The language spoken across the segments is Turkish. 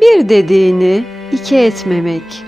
Bir dediğini iki etmemek.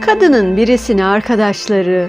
Kadının birisine arkadaşları,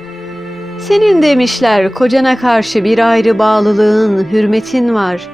senin demişler kocana karşı bir ayrı bağlılığın, hürmetin var.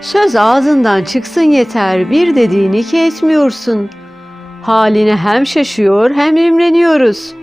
Söz ağzından çıksın yeter, bir dediğini iki etmiyorsun. Haline hem şaşıyor hem imreniyoruz.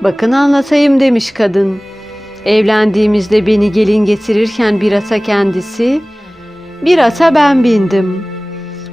Bakın anlatayım demiş kadın. Evlendiğimizde beni gelin getirirken bir ata kendisi, bir ata ben bindim.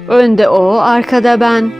Önde o, arkada ben.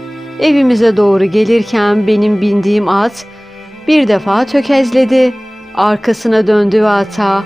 Evimize doğru gelirken benim bindiğim at bir defa tökezledi. Arkasına döndü ve ata.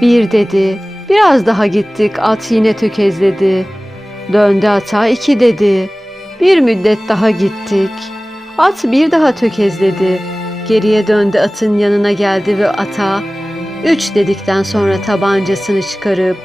Bir dedi. Biraz daha gittik at yine tökezledi. Döndü ata iki dedi. Bir müddet daha gittik. At bir daha tökezledi. Geriye döndü atın yanına geldi ve ata üç dedikten sonra tabancasını çıkarıp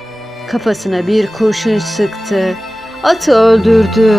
kafasına bir kurşun sıktı. Atı öldürdü.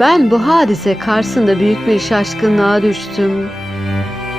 Ben bu hadise karşısında büyük bir şaşkınlığa düştüm.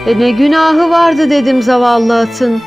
E ne günahı vardı dedim zavallı atın.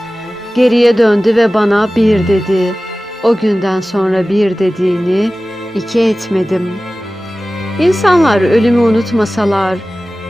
Geriye döndü ve bana bir dedi. O günden sonra bir dediğini iki etmedim. İnsanlar ölümü unutmasalar,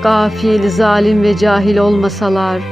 gafil, zalim ve cahil olmasalar,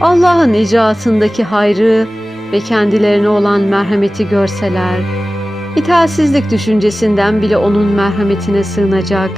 Allah'ın icraatındaki hayrı ve kendilerine olan merhameti görseler, itaatsizlik düşüncesinden bile onun merhametine sığınacak,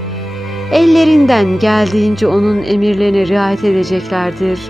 ellerinden geldiğince onun emirlerine riayet edeceklerdir.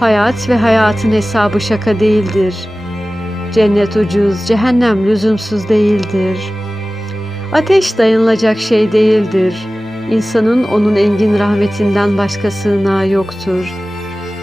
Hayat ve hayatın hesabı şaka değildir. Cennet ucuz, cehennem lüzumsuz değildir. Ateş dayanılacak şey değildir. İnsanın onun engin rahmetinden başka sığınağı yoktur.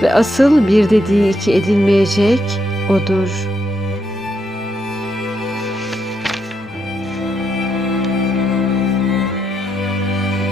Ve asıl bir dediği iki edilmeyecek odur.''